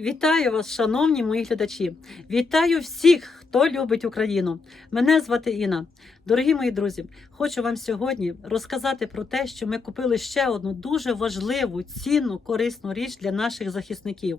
Вітаю вас, шановні мої глядачі! Вітаю всіх, хто любить Україну. Мене звати Інна. Дорогі мої друзі, хочу вам сьогодні розказати про те, що ми купили ще одну дуже важливу, цінну, корисну річ для наших захисників.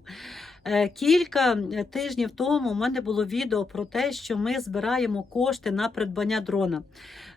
Е, Кілька тижнів тому у мене було відео про те, що ми збираємо кошти на придбання дрона.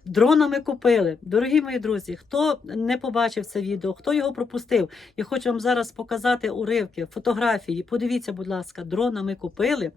Дрона ми купили. Дорогі мої друзі, хто не побачив це відео, хто його пропустив, я хочу вам зараз показати уривки, фотографії. Подивіться, будь ласка, дрона ми купили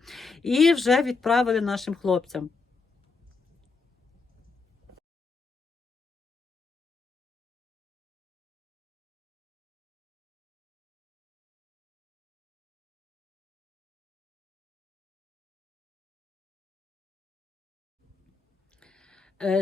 і вже відправили нашим хлопцям.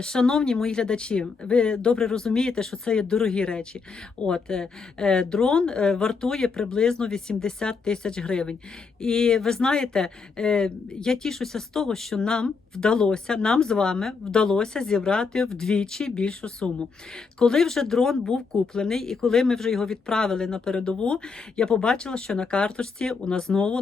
Шановні мої глядачі, ви добре розумієте, що це є дорогі речі. От е, е, дрон е, вартує приблизно 80 тисяч гривень. І ви знаєте, е, я тішуся з того, що нам вдалося, нам з вами вдалося зібрати вдвічі більшу суму. Коли вже дрон був куплений, і коли ми вже його відправили на передову, я побачила, що на карточці у нас знову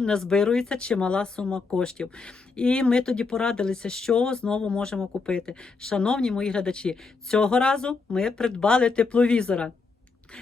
назбирується чимала сума коштів. І ми тоді порадилися, що знову можемо купити. Шановні мої глядачі, цього разу ми придбали тепловізора.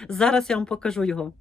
Зараз я вам покажу його.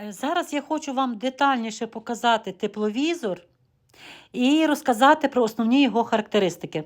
Е, Зараз я хочу вам детальніше показати тепловізор і розказати про основні його характеристики.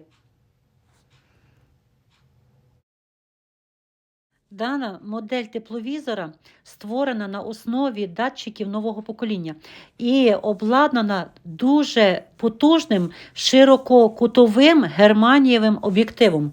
Дана модель тепловізора створена на основі датчиків нового покоління і обладнана дуже потужним ширококутовим германієвим об'єктивом.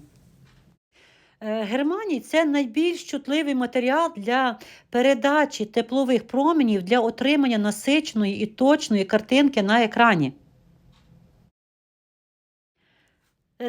Е, Германій це найбільш чутливий матеріал для передачі теплових променів для отримання насиченої і точної картинки на екрані.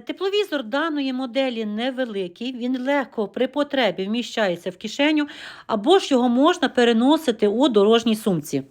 Тепловізор даної моделі невеликий, він легко при потребі вміщається в кишеню, або ж його можна переносити у дорожній сумці.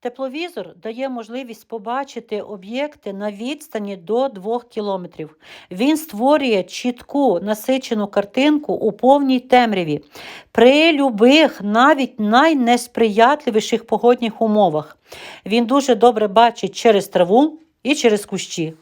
Тепловізор дає можливість побачити об'єкти на відстані до 2 км. Він створює чітку насичену картинку у повній темряві при любих, навіть найнесприятливіших погодних умовах. Він дуже добре бачить через траву і через кущі.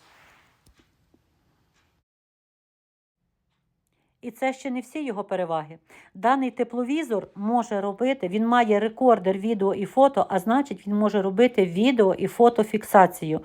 І це ще не всі його переваги. Даний тепловізор може робити, він має рекордер відео і фото, а значить, він може робити відео і фотофіксацію.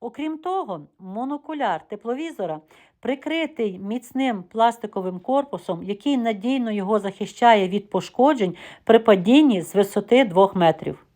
Окрім того, монокуляр тепловізора прикритий міцним пластиковим корпусом, який надійно його захищає від пошкоджень при падінні з висоти 2 метрів.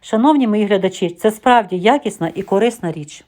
Шановні мої глядачі, це справді якісна і корисна річ.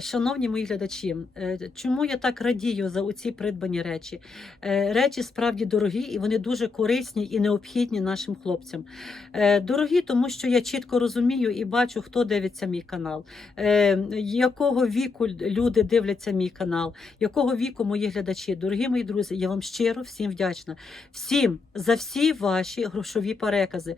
Шановні мої глядачі, е, чому я так радію за оці придбані речі? Е, Речі справді дорогі і вони дуже корисні і необхідні нашим хлопцям. Е, Дорогі, тому що я чітко розумію і бачу, хто дивиться мій канал, е, якого віку люди дивляться мій канал, якого віку мої глядачі. Дорогі мої друзі, я вам щиро всім вдячна. Всім за всі ваші грошові перекази,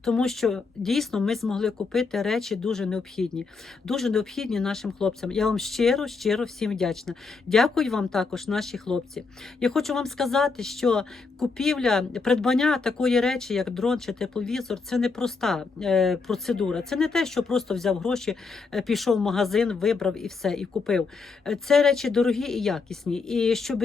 тому що дійсно ми змогли купити речі дуже необхідні, дуже необхідні нашим хлопцям. Я вам щиро, щиро всім вдячна. Дякую вам також, наші хлопці. Я хочу вам сказати, що купівля, придбання такої речі, як дрон чи тепловізор, це не проста е, процедура. Це не те, що просто взяв гроші, е, пішов в магазин, вибрав і все, і купив. Е, Це речі дорогі і якісні. І щоб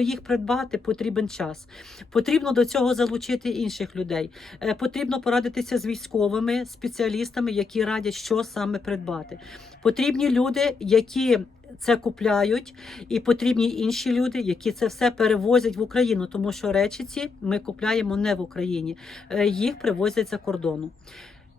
їх придбати, потрібен час. Потрібно до цього залучити інших людей. Потрібно порадитися з військовими спеціалістами, які радять, що саме придбати. Потрібні люди, які це купляють, і потрібні інші люди, які це все перевозять в Україну, тому що речі ці ми купляємо не в Україні, е, їх привозять за кордону.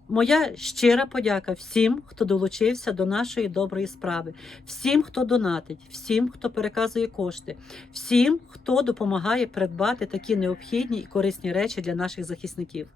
Моя щира подяка всім, хто долучився до нашої доброї справи, всім, хто донатить, всім, хто переказує кошти, всім, хто допомагає придбати такі необхідні і корисні речі для наших захисників.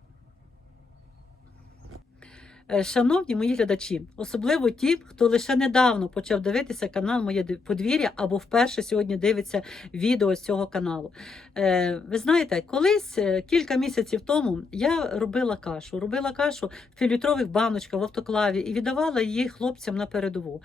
Е, Шановні мої глядачі, особливо ті, хто лише недавно почав дивитися канал Моє подвір'я або вперше сьогодні дивиться відео з цього каналу. Е, Ви знаєте, колись е, кілька місяців тому я робила кашу. Робила кашу в філітрових баночках в автоклаві і віддавала її хлопцям на передову.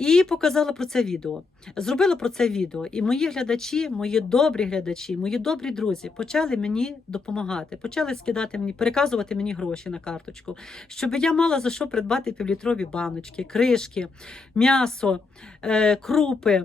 І показала про це відео. Зробила про це відео. І мої глядачі, мої добрі глядачі, мої добрі друзі почали мені допомагати, почали скидати мені, переказувати мені гроші на карточку, щоб я мала за що придбати півлітрові баночки, кришки, м'ясо, е, крупи.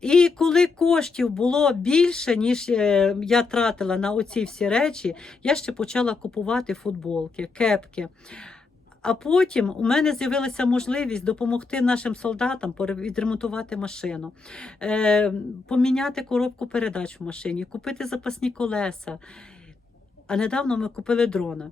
І коли коштів було більше, ніж е, я тратила на оці всі речі, я ще почала купувати футболки, кепки. А потім у мене з'явилася можливість допомогти нашим солдатам відремонтувати машину, е, поміняти коробку передач в машині, купити запасні колеса. А недавно ми купили дрона.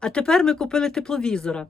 А тепер ми купили тепловізора.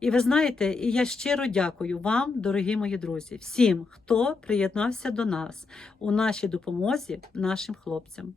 І ви знаєте, і я щиро дякую вам, дорогі мої друзі, всім, хто приєднався до нас у нашій допомозі нашим хлопцям.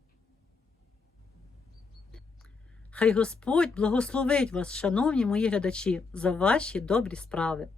Хай Господь благословить вас, шановні мої глядачі, за ваші добрі справи.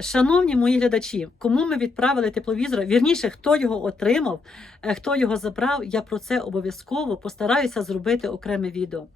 Шановні мої глядачі, кому ми відправили тепловізор, вірніше, хто його отримав, е, хто його забрав, я про це обов'язково постараюся зробити окреме відео.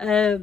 Е,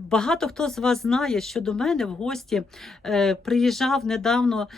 Багато хто з вас знає, що до мене в гості е, приїжджав недавно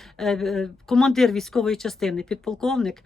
командир військової частини, підполковник,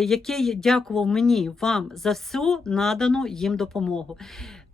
який дякував мені вам за всю надану їм допомогу.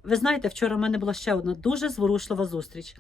Ви знаєте, вчора в мене була ще одна дуже зворушлива зустріч.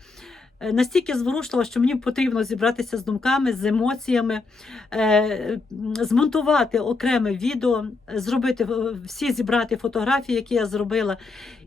Е, Настільки зворушлива, що мені потрібно зібратися з думками, з емоціями, е, змонтувати окреме відео, зробити всі зібрати фотографії, які я зробила.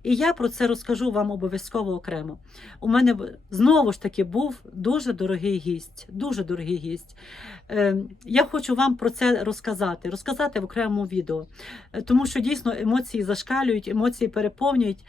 І я про це розкажу вам обов'язково окремо. У мене знову ж таки був дуже дорогий гість. Дуже дорогий гість. Е, Я хочу вам про це розказати, розказати в окремому відео, тому що дійсно емоції зашкалюють, емоції переповнюють.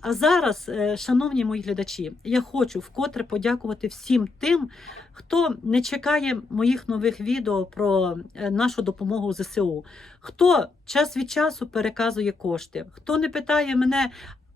А зараз, шановні мої глядачі, я хочу вкотре подякувати всім тим, хто не чекає моїх нових відео про е, нашу допомогу ЗСУ, хто час від часу переказує кошти, хто не питає мене.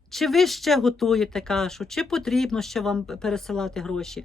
Чи ви ще готуєте кашу, чи потрібно ще вам пересилати гроші?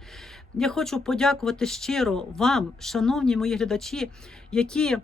Я хочу подякувати щиро вам, шановні мої глядачі, які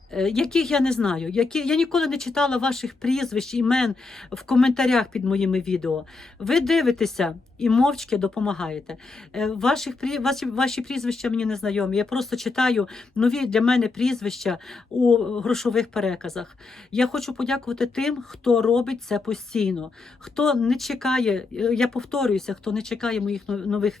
яких я не знаю, які я ніколи не читала ваших прізвищ, імен в коментарях під моїми відео. Ви дивитеся і мовчки допомагаєте. Е, Ваших ваші, ваші прізвища мені не знайомі. Я просто читаю нові для мене прізвища у грошових переказах. Я хочу подякувати тим, хто робить це постійно, хто не чекає. е, Я повторююся, хто не чекає моїх нов- нових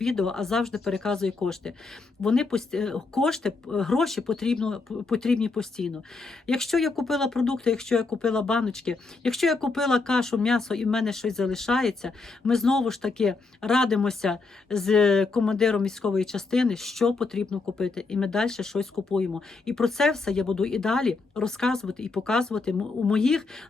відео, а завжди переказує кошти. Вони е, кошти, гроші потрібно потрібні постійно. Якщо я купила продукти, якщо я купила баночки, якщо я купила кашу, м'ясо і в мене щось залишається, ми знову ж таки радимося з командиром військової частини, що потрібно купити, і ми далі щось купуємо. І про це все я буду і далі розказувати і показувати у моїх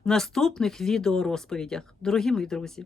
наступних відеорозповідях. Дорогі мої друзі.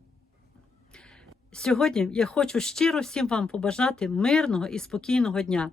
Сьогодні я хочу щиро всім вам побажати мирного і спокійного дня.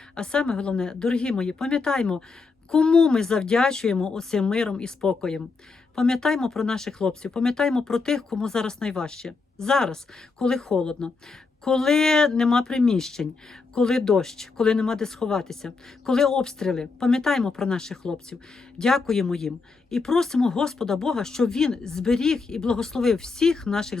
А саме головне, дорогі мої, пам'ятаймо, кому ми завдячуємо оцим миром і спокоєм. Пам'ятаймо про наших хлопців, пам'ятаймо про тих, кому зараз найважче. Зараз, коли холодно, коли нема приміщень, коли дощ, коли нема де сховатися, коли обстріли. Пам'ятаймо про наших хлопців, дякуємо їм і просимо Господа Бога, щоб Він зберіг і благословив всіх наших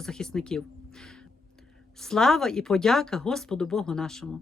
захисників. Слава і подяка Господу Богу нашому.